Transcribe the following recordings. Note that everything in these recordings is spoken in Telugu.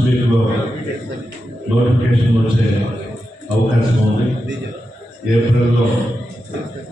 ఫస్ట్ వీక్లో నోటిఫికేషన్ వచ్చే అవకాశం ఉంది. ఏప్రిల్లో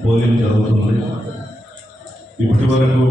పోలింగ్ జరుగుతుంది. ఇప్పటి వరకు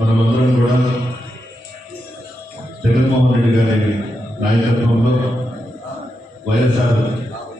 మనమందరం కూడా జగన్మోహన్ రెడ్డి గారి నాయకత్వంలో వైఎస్ఆర్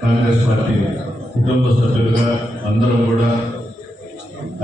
కాంగ్రెస్ పార్టీ కుటుంబ సభ్యులుగా అందరం కూడా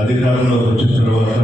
అధికారంలోకి వచ్చిన తర్వాత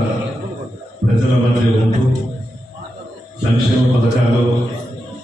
ప్రజల మధ్య ఉంటూ సంక్షేమ పథకాలు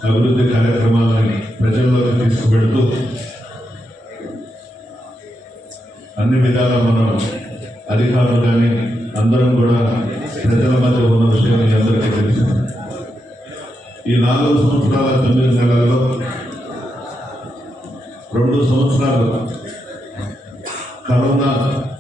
అభివృద్ధి కార్యక్రమాలని ప్రజల్లోకి తీసుకుపెడుతూ అన్ని విధాల మనం అధికారులు కానీ అందరం కూడా ప్రజల మధ్య ఉన్న విషయం మీ అందరికీ తెలుసు. ఈ నాలుగు సంవత్సరాల తొమ్మిది నెలల్లో రెండు సంవత్సరాలు కరోనా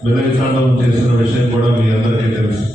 విలయతాండవం చేసిన విషయం కూడా మీ అందరికీ తెలుసు.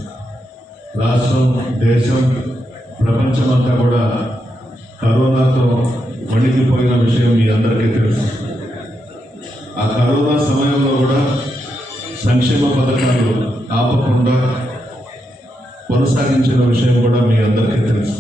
రాష్ట్రం దేశం ప్రపంచమంతా కూడా కరోనాతో వణికిపోయిన విషయం మీ అందరికీ తెలుసు. ఆ కరోనా సమయంలో కూడా సంక్షేమ పథకాలు ఆపకుండా కొనసాగించిన విషయం కూడా మీ అందరికీ తెలుసు.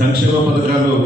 సంక్షేమ పథకాలు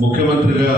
ముఖ్యమంత్రిగా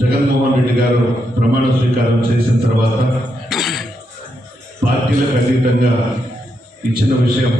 జగన్మోహన్ రెడ్డి గారు ప్రమాణ స్వీకారం చేసిన తర్వాత పార్టీలకు అతీతంగా ఇచ్చిన విషయం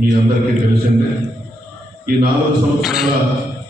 మీ అందరికీ తెలిసిందే ఈ నాలుగు సంవత్సరాల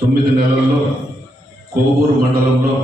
తొమ్మిది నెలల్లో కోవూరు మండలంలో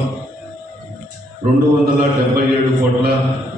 రెండు వందల డెబ్బై ఏడు కోట్ల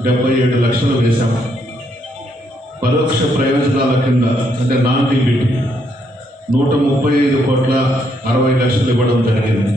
డెబ్బై ఏడు లక్షలు వేశాం. పరోక్ష ప్రయోజనాల కింద అంటే నాన్ డీబీటీ నూట ముప్పై ఐదు కోట్ల అరవై లక్షలు ఇవ్వడం జరిగింది.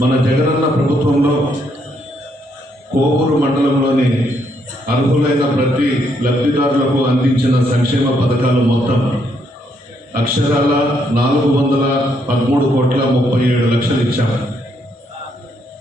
మన జగనన్న ప్రభుత్వంలో కోవూరు మండలంలోని అర్హులైన ప్రతి లబ్ధిదారులకు అందించిన సంక్షేమ పథకాలు మొత్తం అక్షరాల నాలుగు వందల పదమూడు కోట్ల ముప్పై ఏడు లక్షలు ఇచ్చాం.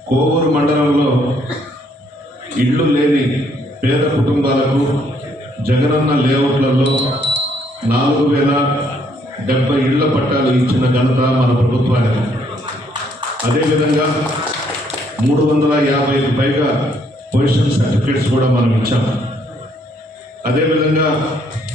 కోవూరు మండలంలో ఇళ్ళు లేని పేద కుటుంబాలకు జగనన్న లేఅవుట్లలో నాలుగు వేల డెబ్బై ఇళ్ళ పట్టాలు ఇచ్చిన ఘనత మన ప్రభుత్వానికి. అదేవిధంగా మూడు వందల యాభైకి పైగా పొజిషన్ సర్టిఫికేట్స్ కూడా మనం ఇచ్చాం. అదేవిధంగా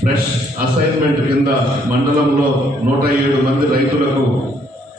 ఫ్రెష్ అసైన్మెంట్ కింద మండలంలో నూట ఏడు మంది రైతులకు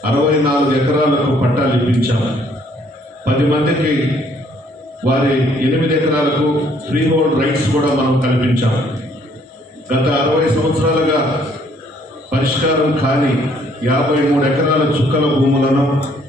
అరవై నాలుగు ఎకరాలకు పట్టాలు ఇప్పించాం. పది మందికి వారి ఎనిమిది ఎకరాలకు ఫ్రీ హోల్డ్ రైట్స్ కూడా మనం కల్పించాం. గత అరవై సంవత్సరాలుగా పరిష్కారం కాని యాభై మూడు ఎకరాల చుక్కల భూములను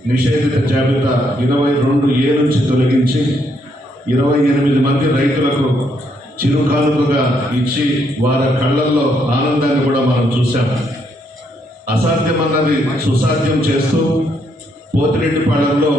నిషేధిత జాబితా ఇరవై రెండు ఏ నుంచి తొలగించి ఇరవై ఎనిమిది మంది రైతులకు చిరుకానుకగా ఇచ్చి వారి కళ్ళల్లో ఆనందాన్ని కూడా మనం చూసాం అసాధ్యమన్నది సుసాధ్యం చేస్తూ పోతిరెడ్డిపాళెంలో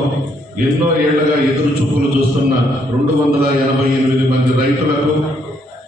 ఎన్నో ఏళ్ళుగా ఎదురు చూపులు చూస్తున్న రెండు వందల ఎనభై ఎనిమిది మంది రైతులకు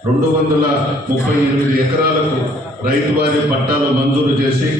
రెండు వందల ముప్పై ఎనిమిది ఎకరాలకు రైతువారి పట్టాలు మంజూరు చేసి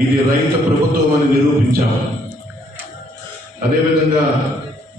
ఇది రైతు ప్రభుత్వం అని నిరూపించాము అదేవిధంగా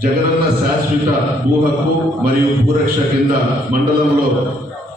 జగనన్న శాశ్వత భూ హక్కు మరియు భూరక్ష కింద మండలంలో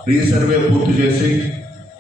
రీసర్వే పూర్తి చేసి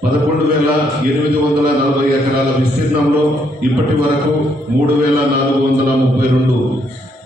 పదకొండు వేల ఎనిమిది వందల నలభై ఎకరాల విస్తీర్ణంలో ఇప్పటి వరకు మూడు వేల నాలుగు వందల ముప్పై రెండు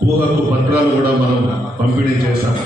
భూ హక్కు పత్రాలు కూడా మనం పంపిణీ చేశాం.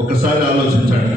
ఒకసారి ఆలోచించండి.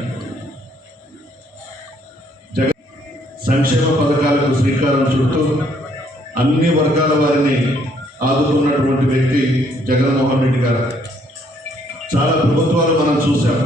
జగన్ సంక్షేమ పథకాలకు శ్రీకారం చుట్టూ అన్ని వర్గాల వారిని ఆదుకున్నటువంటి వ్యక్తి జగన్మోహన్ రెడ్డి గారు. చాలా ప్రభుత్వాలు మనం చూసాం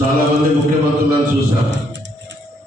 చాలామంది ముఖ్యమంత్రులను చూసాం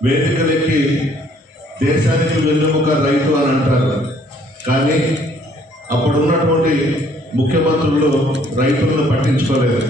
వేదికలెక్కి దేశానికి వెన్నుముక రైతు అని అంటారు. కానీ అప్పుడు ఉన్నటువంటి ముఖ్యమంత్రులు రైతులను పట్టించుకోలేదు.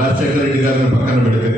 రాజశేఖర రెడ్డి గారిని పక్కన పెడితే.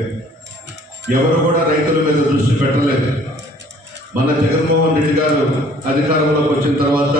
ఎవరు కూడా రైతుల మీద దృష్టి పెట్టలేదు. మన జగన్మోహన్ రెడ్డి గారు అధికారంలోకి వచ్చిన తర్వాత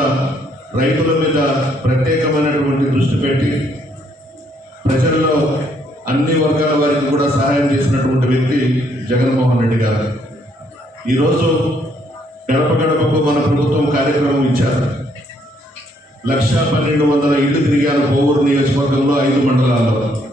రైతుల మీద ప్రత్యేకమైనటువంటి దృష్టి పెట్టి ప్రజల్లో అన్ని వర్గాల వారికి కూడా సహాయం చేసినటువంటి వ్యక్తి జగన్మోహన్ రెడ్డి గారు. ఈరోజు గడప గడపకు మన ప్రభుత్వం కార్యక్రమం ఇచ్చారు. లక్ష పన్నెండు వందల ఇళ్ళు తిరిగాను కోవూరు నియోజకవర్గంలో ఐదు మండలాల్లో.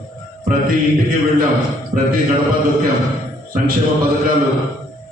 ప్రతి ఇంటికి వెళ్ళాం ప్రతి గడప దొక్కాం. సంక్షేమ పథకాలు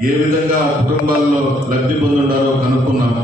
ఏ విధంగా కుటుంబాల్లో లబ్ధి పొందుండాలో కనుక్కున్నాం.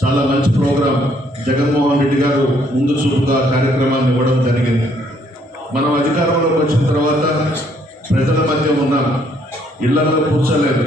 చాలా మంచి ప్రోగ్రాం. జగన్మోహన్ రెడ్డి గారు ముందు చూపుగా కార్యక్రమాన్ని ఇవ్వడం జరిగింది. మనం అధికారంలోకి వచ్చిన తర్వాత ప్రజల మధ్య ఉన్నాం ఇళ్ళలో కూర్చోలేదు.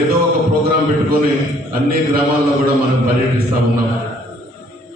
ఏదో ఒక ప్రోగ్రాం పెట్టుకొని అన్ని గ్రామాల్లో కూడా మనం పర్యటిస్తూ ఉన్నాం.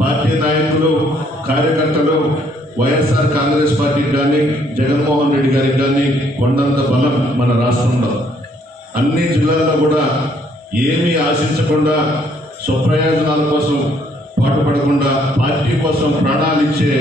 పార్టీ నాయకులు కార్యకర్తలు వైఎస్ఆర్ కాంగ్రెస్ పార్టీకి కానీ జగన్మోహన్ రెడ్డి గారికి కానీ కొండంత బలం మన రాష్ట్రంలో. అన్ని జిల్లాల్లో కూడా ఏమీ ఆశించకుండా స్వప్రయోజనాల కోసం పాటుపడకుండా పార్టీ కోసం ప్రాణాలు ఇచ్చే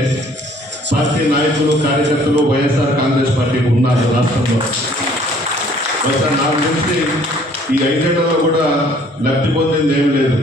పార్టీ నాయకులు కార్యకర్తలు వైఎస్ఆర్ కాంగ్రెస్ పార్టీకి ఉన్నారు రాష్ట్రంలో. ఒకసారి నాకు తెలిసి ఈ ఐదేళ్ళలో కూడా లబ్ధి పొందింది ఏం లేదు.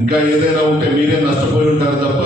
ఇంకా ఏదైనా ఉంటే మీరే నష్టపోయి ఉంటారు తప్ప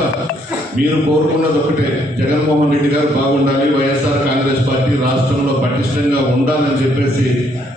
మీరు కోరుకున్నది ఒకటే. జగన్మోహన్ రెడ్డి గారు బాగుండాలి వైఎస్ఆర్ కాంగ్రెస్ పార్టీ రాష్ట్రంలో పటిష్టంగా ఉండాలని చెప్పేసి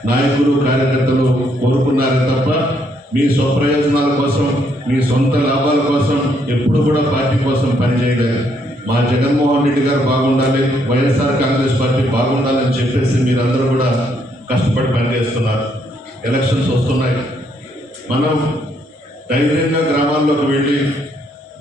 నాయకులు కార్యకర్తలు కోరుకున్నారే తప్ప మీ స్వప్రయోజనాల కోసం మీ సొంత లాభాల కోసం ఎప్పుడు కూడా పార్టీ కోసం పనిచేయగలరు మా జగన్మోహన్ రెడ్డి గారు బాగుండాలి వైఎస్ఆర్ కాంగ్రెస్ పార్టీ బాగుండాలని చెప్పేసి మీరందరూ కూడా కష్టపడి పనిచేస్తున్నారు. ఎలక్షన్స్ వస్తున్నాయి. మనం ధైర్యంగా గ్రామాల్లోకి వెళ్ళి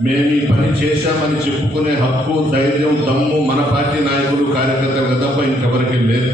మేము ఈ పని చేశామని చెప్పుకునే హక్కు ధైర్యం దమ్ము మన పార్టీ నాయకులు కార్యకర్తలు తప్ప ఇంకెవరికి లేదు.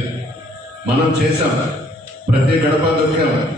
మనం చేశాం. ప్రతి గడప దొక్కాం.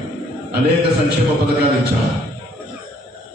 అనేక సంక్షేమ పథకాలు ఇచ్చాం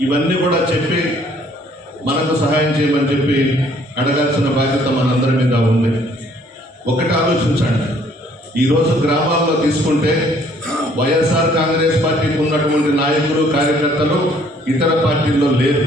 ఇవన్నీ కూడా చెప్పి మనకు సహాయం చేయమని చెప్పి అడగాల్సిన బాధ్యత మనందరి మీద ఉంది. ఒకటి ఆలోచించండి. ఈరోజు గ్రామాల్లో తీసుకుంటే వైఎస్ఆర్ కాంగ్రెస్ పార్టీకి ఉన్నటువంటి నాయకులు కార్యకర్తలు ఇతర పార్టీల్లో లేరు.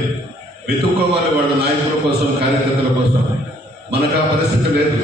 వెతుక్కోవాలి వాళ్ళ నాయకుల కోసం కార్యకర్తల కోసం. మనకు ఆ పరిస్థితి లేదు.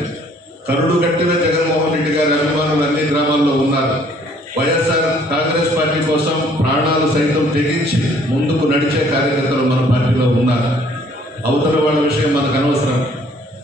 కరుడు కట్టిన జగన్మోహన్ రెడ్డి గారి అభిమానులు అన్ని గ్రామాల్లో ఉన్నారు. వైఎస్ఆర్ కాంగ్రెస్ పార్టీ కోసం ప్రాణాలు సైతం తెగించి ముందుకు నడిచే కార్యకర్తలు మన పార్టీలో ఉన్నారు. అవతల వాళ్ళ విషయం మనకు అనవసరం.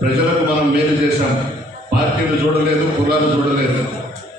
ప్రజలకు మనం మేలు చేశాం. పార్టీలు చూడలేదు కులాలు చూడలేదు.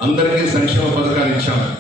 అందరికీ సంక్షేమ పథకాలు ఇచ్చాం.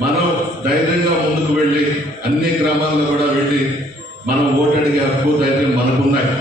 మనం ధైర్యంగా ముందుకు వెళ్ళి అన్ని గ్రామాల్లో కూడా వెళ్ళి మనం ఓటడిగే హక్కు ధైర్యం మనకున్నాయి.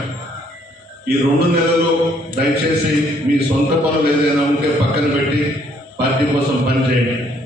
ఈ రెండు నెలలు దయచేసి మీ సొంత పనులు ఏదైనా ఉంటే పక్కన పెట్టి పార్టీ కోసం పనిచేయండి.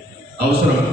అవసరం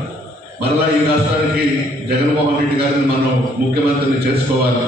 మరలా ఈ రాష్ట్రానికి జగన్మోహన్ రెడ్డి గారిని మనం ముఖ్యమంత్రిని చేసుకోవాలి.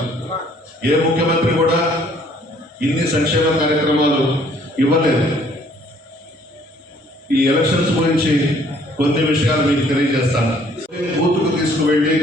ఏ ముఖ్యమంత్రి కూడా ఇన్ని సంక్షేమ కార్యక్రమాలు ఇవ్వలేదు. ఈ ఎలక్షన్స్ గురించి కొన్ని విషయాలు మీకు తెలియజేస్తాను. బూత్కు తీసుకువెళ్ళి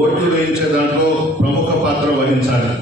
ఓట్లు వేయించే దాంట్లో ప్రముఖ పాత్ర వహించాలి.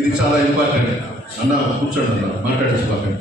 ఇది చాలా ఇంపార్టెంట్. అన్న కూర్చోండి అన్న మాట్లాడేసుకోకండి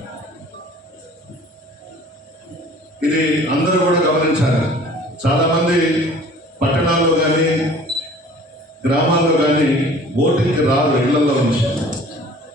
ఇది అందరూ కూడా గమనించాలి. చాలామంది పట్టణాల్లో కానీ గ్రామాల్లో కానీ ఓటింగ్కి రాదు ఇళ్ళలో నుంచి.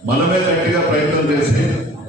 మనమే గట్టిగా ప్రయత్నం చేసి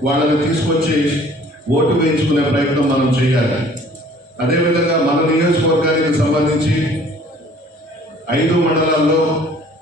వాళ్ళని తీసుకొచ్చి ఓటు వేయించుకునే ప్రయత్నం మనం చేయాలి. అదేవిధంగా మన నియోజకవర్గానికి సంబంధించి ఐదు మండలాల్లో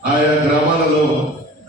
ఆయా గ్రామాలలో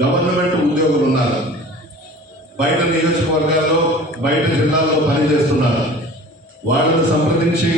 గవర్నమెంట్ ఉద్యోగులు ఉన్నారు. బయట నియోజకవర్గాల్లో బయట జిల్లాల్లో పనిచేస్తున్నారు. వాళ్ళని సంప్రదించి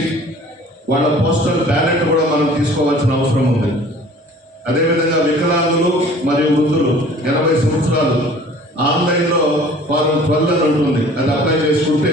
వాళ్ళ పోస్టల్ బ్యాలెట్ కూడా మనం తీసుకోవాల్సిన అవసరం ఉంది. అదేవిధంగా వికలాంగులు మరియు వృద్ధులు ఎనభై సంవత్సరాలు ఆన్లైన్లో ఫారం ట్వెల్వ్ అని ఉంటుంది అది అప్లై చేసుకుంటే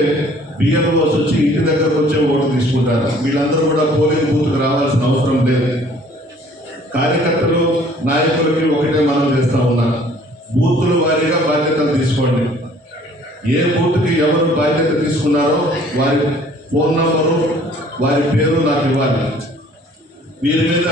బిఎంఓస్ వచ్చి ఇంటి దగ్గరకు వచ్చే ఓటు తీసుకుంటారు. వీళ్ళందరూ కూడా పోలింగ్ బూత్కి రావాల్సిన అవసరం లేదు. కార్యకర్తలు నాయకులకి ఒకటే మనం చేస్తా ఉన్నాం. బూతులు వారీగా బాధ్యతలు తీసుకోండి. ఏ బూత్కి ఎవరు బాధ్యత తీసుకున్నారో వారి ఫోన్ నంబరు వారి పేరు నాకు ఇవ్వాలి. వీరి మీద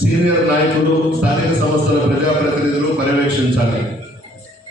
సీనియర్ నాయకులు స్థానిక సంస్థల ప్రజాప్రతినిధులు పర్యవేక్షించాలి.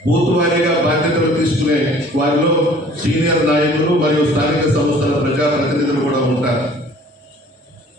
బూత్ వారీగా బాధ్యతలు తీసుకునే వారిలో సీనియర్ నాయకులు మరియు స్థానిక సంస్థల ప్రజాప్రతినిధులు కూడా ఉంటారు.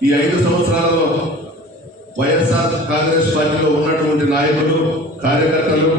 ఈ ఐదు సంవత్సరాలలో వైఎస్ఆర్ కాంగ్రెస్ పార్టీలో ఉన్నటువంటి నాయకులు కార్యకర్తలు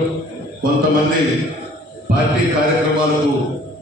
కొంతమంది పార్టీ కార్యక్రమాలకు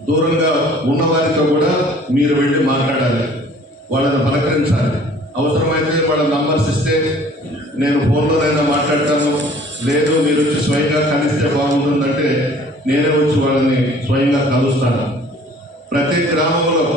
దూరంగా ఉన్నవారి మీరు వెళ్ళి మాట్లాడాలి వాళ్ళని పలకరించాలి. అవసరమైతే వాళ్ళ నంబర్స్ ఇస్తే నేను ఫోన్లోనైనా మాట్లాడతాను. లేదు మీరు వచ్చి స్వయంగా కలిస్తే బాగుంటుందంటే నేనే వచ్చి వాళ్ళని స్వయంగా కలుస్తాను. ప్రతి గ్రామంలో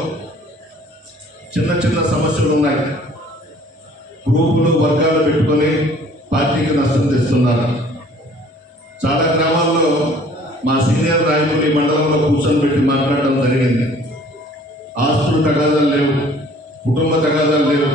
చిన్న చిన్న సమస్యలు ఉన్నాయి. గ్రూపులు వర్గాలు పెట్టుకొని పార్టీకి నష్టం తెస్తున్నారు. చాలా గ్రామాల్లో మా సీనియర్ నాయకులు ఈ మండలంలో కూర్చొని పెట్టి మాట్లాడడం జరిగింది. కుటుంబ తగాదాలు లేవు.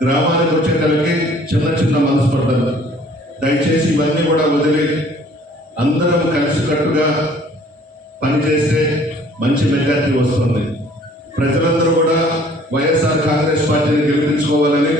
గ్రామానికి వచ్చేటలకి చిన్న చిన్న మనసు పడ్డారు దయచేసి ఇవన్నీ కూడా వదిలి అందరం కలిసికట్టుగా పనిచేస్తే మంచి మెజార్టీ వస్తుంది. ప్రజలందరూ కూడా వైఎస్ఆర్ కాంగ్రెస్ పార్టీని గెలిపించుకోవాలని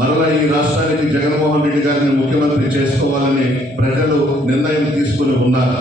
మరలా ఈ రాష్ట్రానికి జగన్మోహన్ రెడ్డి గారిని ముఖ్యమంత్రి చేసుకోవాలని ప్రజలు నిర్ణయం తీసుకుని ఉన్నారు.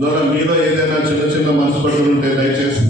ద్వారా మీలో ఏదైనా చిన్న చిన్న మనసు ఉంటే దయచేసి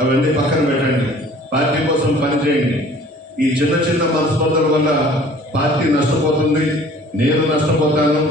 అవన్నీ పక్కన పెట్టండి. పార్టీ కోసం పనిచేయండి. ఈ చిన్న చిన్న మనస్పర్ధల వల్ల పార్టీ నష్టపోతుంది నేను నష్టపోతాను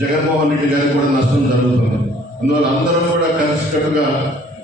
జగన్మోహన్ రెడ్డి గారికి కూడా నష్టం జరుగుతుంది. అందువల్ల అందరం కూడా కలిసికట్టుగా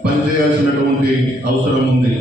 పనిచేయాల్సినటువంటి అవసరం ఉంది.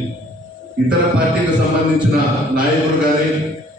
ఇతర పార్టీకి సంబంధించిన నాయకులు కానీ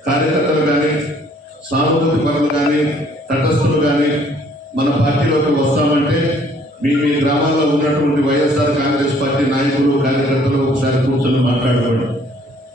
కార్యకర్తలు కానీ సానుభూతి పనులు కానీ తటస్థులు కానీ మన పార్టీలోకి వస్తామంటే మీ మీ గ్రామాల్లో ఉన్నటువంటి వైఎస్ఆర్ కాంగ్రెస్ పార్టీ నాయకులు కార్యకర్తలు ఒకసారి కూర్చొని మాట్లాడుకోండి.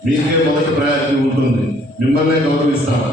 మీకే మొదటి ప్రయారిటీ ఉంటుంది. మిమ్మల్నే గౌరవిస్తాం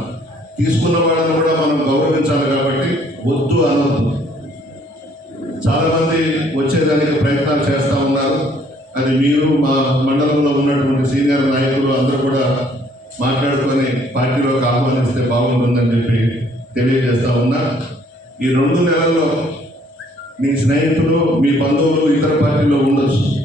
తీసుకున్న వాళ్ళని కూడా మనం గౌరవించాలి కాబట్టి వద్దు అనొద్దు. చాలామంది వచ్చేదానికి ప్రయత్నాలు చేస్తూ ఉన్నారు. అది మీరు మా మండలంలో ఉన్నటువంటి సీనియర్ నాయకులు అందరూ కూడా మాట్లాడుకొని పార్టీలోకి ఆహ్వానిస్తే బాగుంటుందని చెప్పి తెలియజేస్తా ఉన్నా. ఈ రెండు నెలల్లో మీ స్నేహితులు మీ బంధువులు ఇతర పార్టీలో ఉండొచ్చు.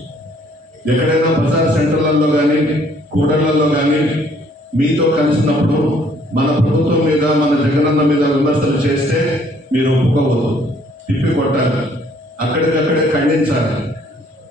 ఎక్కడైనా బజార్ సెంటర్లలో కానీ కూడళ్ళలో కానీ మీతో కలిసినప్పుడు మన ప్రభుత్వం మీద మన జగనన్న మీద విమర్శలు చేస్తే మీరు ఒప్పుకోవద్దు. తిప్పి కొట్టాలి. అక్కడికక్కడే ఖండించాలి.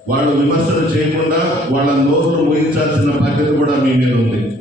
వాళ్ళు విమర్శలు చేయకుండా వాళ్ళ నోరును ఊహించాల్సిన బాధ్యత కూడా మీ మీద ఉంది.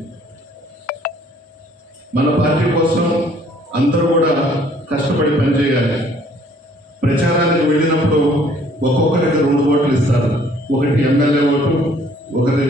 మన పార్టీ కోసం అందరూ కూడా కష్టపడి పనిచేయాలి. ప్రచారానికి వెళ్ళినప్పుడు ఒక్కొక్కరికి రెండు ఓట్లు ఇస్తారు. ఒకటి ఎమ్మెల్యే ఓటు ఒకటి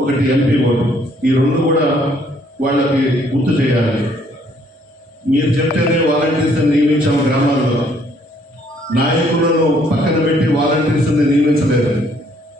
ఒకటి ఎంపీ ఓటు. ఈ రెండు కూడా వాళ్ళకి గుర్తు చేయాలి. మీరు చెప్తేనే వాలంటీర్స్ని నియమించాము గ్రామాల్లో. నాయకులను పక్కన పెట్టి వాలంటీర్స్ని నియమించలేదు.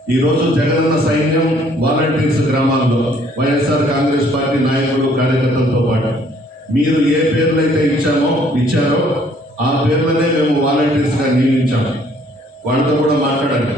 ఈరోజు జగనన్న సైన్యం వాలంటీర్స్ గ్రామాల్లో వైఎస్ఆర్ కాంగ్రెస్ పార్టీ నాయకులు కార్యకర్తలతో పాటు. మీరు ఏ పేర్లు అయితే ఇచ్చామో ఇచ్చారో ఆ పేర్లనే మేము వాలంటీర్స్గా నియమించాము. వాళ్ళతో కూడా మాట్లాడండి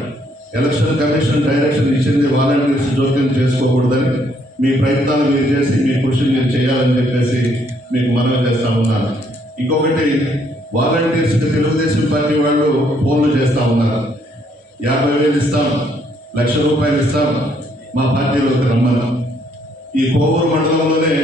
ఎలక్షన్ కమిషన్ డైరెక్షన్ ఇచ్చింది వాలంటీర్స్ జోక్యం చేసుకోకూడదని మీ ప్రయత్నాలు మీరు చేసి మీ కృషి మీరు చేయాలని చెప్పేసి మీకు మనవి చేస్తా ఉన్నాను. ఇంకొకటి వాలంటీర్స్కి తెలుగుదేశం పార్టీ వాళ్ళు ఫోన్లు చేస్తా ఉన్నారు. యాభై వేలు ఇస్తాం లక్ష రూపాయలు ఇస్తాం మా పార్టీలోకి రమ్మన్నాం. ఈ కోవూరు మండలంలోనే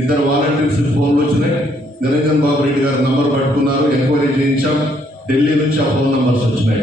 ఇద్దరు వాలంటీర్స్ ఫోన్లు వచ్చినాయి. నిరంజన్ బాబు రెడ్డి గారు నంబర్ పట్టుకున్నారు. ఎంక్వైరీ చేయించాం. ఢిల్లీ నుంచి ఆ ఫోన్ నంబర్స్ వచ్చినాయి.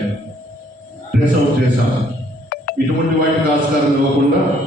ట్రేస్ అవుట్ చేశాం. ఇటువంటి వాటికి ఆస్కారం ఇవ్వకుండా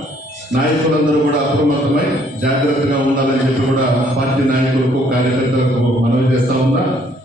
నాయకులందరూ కూడా అప్రమత్తమై జాగ్రత్తగా ఉండాలని చెప్పి కూడా పార్టీ నాయకులకు కార్యకర్తలకు మనవి చేస్తా ఉన్నా.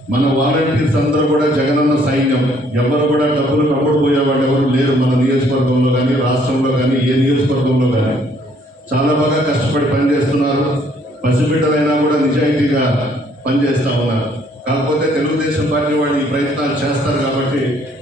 మన వాలంటీర్స్ అందరూ కూడా జగనన్న సైన్యం. ఎవరు కూడా డబ్బులు కప్పుడు పోయేవాళ్ళు ఎవరు లేరు మన నియోజకవర్గంలో కానీ రాష్ట్రంలో కానీ ఏ నియోజకవర్గంలో కానీ. చాలా బాగా కష్టపడి పనిచేస్తున్నారు. పసిబిడ్డలైనా కూడా నిజాయితీగా పనిచేస్తా ఉన్నారు. కాకపోతే తెలుగుదేశం పార్టీ వాళ్ళు ఈ ప్రయత్నాలు చేస్తారు కాబట్టి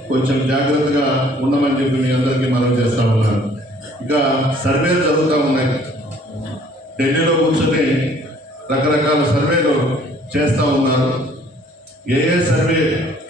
కొంచెం జాగ్రత్తగా ఉండమని చెప్పి మీ అందరికీ మనం చేస్తా ఉన్నాను ఇక సర్వేలు జరుగుతూ ఉన్నాయి. ఢిల్లీలో కూర్చొని రకరకాల సర్వేలు చేస్తూ ఉన్నారు. ఏ ఏ సర్వే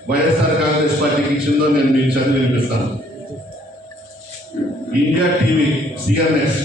వైఎస్ఆర్ కాంగ్రెస్ పార్టీకి ఇచ్చిందో నేను మీకు చదివి వినిపిస్తాను. ఇండియా టీవీ సిఎన్ఎస్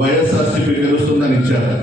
వైఎస్ఆర్సీపీ గెలుస్తుందని ఇచ్చారు.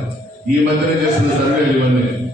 ఈ మధ్యన చేసిన సర్వేలు ఇవన్నీ.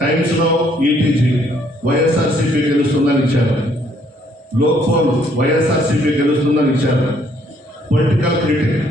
టైమ్స్లో ఈటీజీ వైఎస్ఆర్సీపీ గెలుస్తుందని ఇచ్చారు. లోక్ఫోన్ వైఎస్ఆర్సీపీ గెలుస్తుందని ఇచ్చారు. పొలిటికల్ క్రిటిక్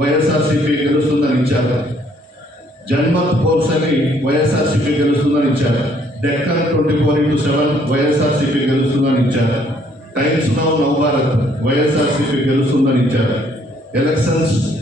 వైఎస్ఆర్సీపీ గెలుస్తుందని ఇచ్చారు. జన్మత్ ఫోర్స్ అని వైఎస్ఆర్సీపీ గెలుస్తుందని ఇచ్చారు. Deccan twenty four into seven YSRCP గెలుస్తుందని ఇచ్చారు. టైమ్స్ నౌ నవభారత్ వైఎస్ఆర్సీపీ గెలుస్తుందని ఇచ్చారు. ఎలక్షన్స్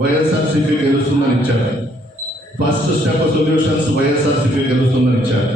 వైఎస్ఆర్సీపీ గెలుస్తుందని ఇచ్చారు. ఫస్ట్ స్టెప్ సొల్యూషన్స్ వైఎస్ఆర్సీపీ గెలుస్తుందని ఇచ్చారు.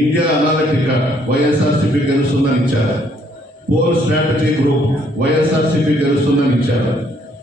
ఇండియా అనాలిటికా వైఎస్ఆర్సీపీ గెలుస్తుందని ఇచ్చారు. పోల్ స్ట్రాటజీ గ్రూప్ వైఎస్ఆర్సీపీ గెలుస్తుందని ఇచ్చారు.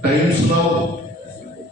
టైమ్స్ నౌ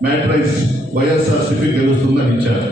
మ్యాట్రైస్ వైఎస్ఆర్సీపీ గెలుస్తుందని ఇచ్చారు.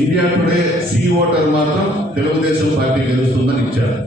ఇండియా టుడే సి ఓటర్ మాత్రం తెలుగుదేశం పార్టీ గెలుస్తుందని ఇచ్చారు.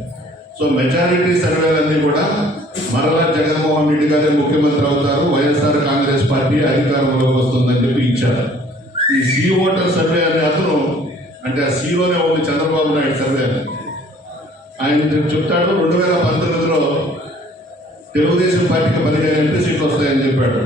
సో మెజారిటీ సర్వేలన్నీ కూడా మరలా జగన్మోహన్ రెడ్డి గారే ముఖ్యమంత్రి అవుతారు. వైఎస్ఆర్ కాంగ్రెస్ పార్టీ అధికారంలోకి వస్తుందని చెప్పి ఇచ్చారు. ఈ సి ఓటర్ సర్వే అనే అతను అంటే ఆ సిలోనే ఉంది చంద్రబాబు నాయుడు సర్వే అని. ఆయన చెప్తాడు రెండు వేల పంతొమ్మిదిలో తెలుగుదేశం పార్టీకి పదిహేను ఎంపీ సీట్లు వస్తాయని చెప్పాడు.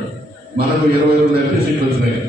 మనకు ఇరవై రెండు ఎంపీ సీట్లు వచ్చినాయి.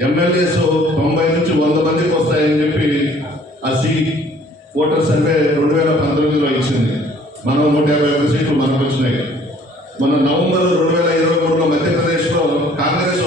ఎమ్మెల్యేస్ తొంభై నుంచి వంద మందికి వస్తాయని చెప్పి ఆ సి ఓటర్ సర్వే రెండు వేల పంతొమ్మిదిలో ఇచ్చింది. మనం నూట యాభై ఒక్క సీట్లు మనకు వచ్చినాయి. మన నవంబర్ రెండు వేల ఇరవై మూడులో మధ్యప్రదేశ్లో కాంగ్రెస్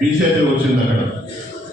బీజేపీ వచ్చింది అక్కడ.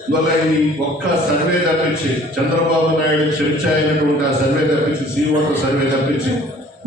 అందువల్ల ఈ ఒక్క సర్వే తప్పించి చంద్రబాబు నాయుడు చర్చ అయినటువంటి ఆ సర్వే తప్పించి సీ ఓటర్ సర్వే తప్పించి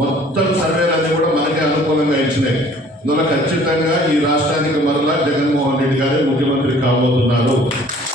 మొత్తం సర్వేలన్నీ కూడా మనకే అనుకూలంగా ఇచ్చినాయి. అందువల్ల ఖచ్చితంగా ఈ రాష్ట్రానికి మరలా జగన్మోహన్ రెడ్డి గారే ముఖ్యమంత్రి కాబోతున్నారు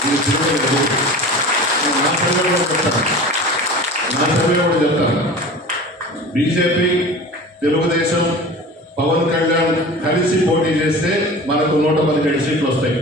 ఇది తిరుగులేదు. నా సర్వే కూడా చెప్తాను నా సర్వే కూడా చెప్తాను బీజేపీ తెలుగుదేశం పవన్ కళ్యాణ్ కలిసి పోటీ చేస్తే మనకు నూట పదిహేడు సీట్లు వస్తాయి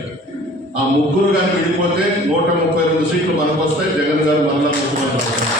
ఆ ముగ్గురు కానీ విడిపోతే నూట ముప్పై రెండు సీట్లు మనకు వస్తాయి జగన్ గారు మరలా ముఖ్యమంత్రి అవుతారు.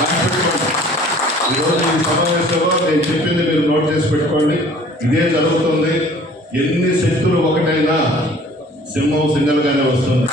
రాసిపెట్టుకోండి. ఈరోజు ఈ సమావేశంలో నేను చెప్పింది మీరు నోట్ చేసి పెట్టుకోండి. ఇదే జరుగుతుంది. ఎన్ని శక్తులు ఒకటైనా సింహం సింగల్ గానే వస్తుంది.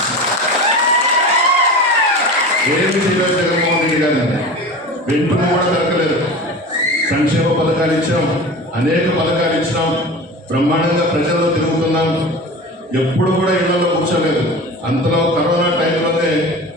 ఏమి చేయలేదు జగన్మోహన్ రెడ్డి గారు? వెంటనే కూడా దొరకలేదు. సంక్షేమ పథకాలు ఇచ్చాం. అనేక పథకాలు ఇచ్చినాం బ్రహ్మాండంగా ప్రజల్లో తిరుగుతున్నాం. ఎప్పుడు కూడా ఇళ్ళలో కూర్చోలేదు. అంతలో కరోనా టైంలోనే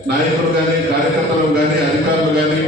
నాయకులు కానీ కార్యకర్తలు కానీ అధికారులు కానీ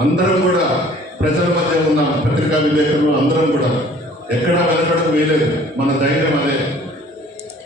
అందరం కూడా ప్రజల మధ్య ఉన్నాం పత్రికా విలేకరులు అందరం కూడా ఎక్కడా వెనకడం వేయలేదు. మన ధైర్యం అదే.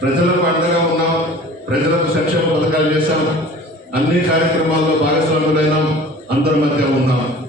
ప్రజలకు అండగా ఉన్నాం ప్రజలకు సంక్షేమ పథకాలు చేశాం అన్ని కార్యక్రమాల్లో భాగస్వాములైనాం అందరి మధ్య ఉన్నాం.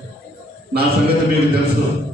నా సంగతి మీకు తెలుసు.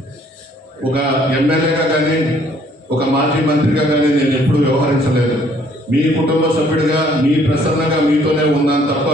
ఒక ఎమ్మెల్యేగా కానీ ఒక మాజీ మంత్రిగా కానీ నేను ఎప్పుడూ వ్యవహరించలేదు. మీ కుటుంబ సభ్యుడిగా మీ ప్రసన్నగా మీతోనే ఉన్నాను తప్ప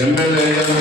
ఎమ్మెల్యేగా అయ్యాను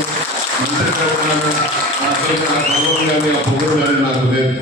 మంత్రిగా ఉన్నాను. నాతో ఆ గౌరవం కానీ ఆ పొగరు కానీ నాకు లేదు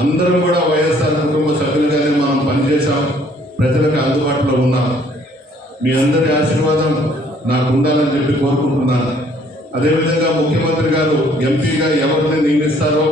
అందరం కూడా వైఎస్ఆర్ కుటుంబ సభ్యులుగానే మనం పనిచేసాం ప్రజలకు అందుబాటులో ఉన్నాం. మీ అందరి ఆశీర్వాదం నాకు ఉండాలని చెప్పి కోరుకుంటున్నాను. అదేవిధంగా ముఖ్యమంత్రి గారు ఎంపీగా ఎవరిని నియమిస్తారో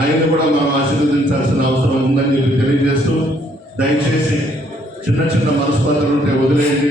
ఆయన కూడా మనం ఆశీర్వదించాల్సిన అవసరం ఉందని చెప్పి తెలియజేస్తూ దయచేసి చిన్న చిన్న మనస్పర్ధలు ఉంటే వదిలేయండి.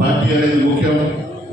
పార్టీ అనేది ముఖ్యం.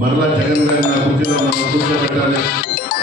మరలా జగన్ గారిని నా కుర్చీలో మనం కూర్చోబెట్టాలి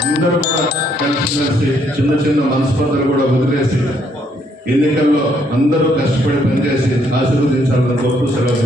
అందరూ కూడా కలిసిమెలిసి చిన్న చిన్న మనస్పర్ధలు కూడా వదిలేసి ఎన్నికల్లో అందరూ కష్టపడి పనిచేసి ఆశీర్వదించాలని కోరుతూ సెలవు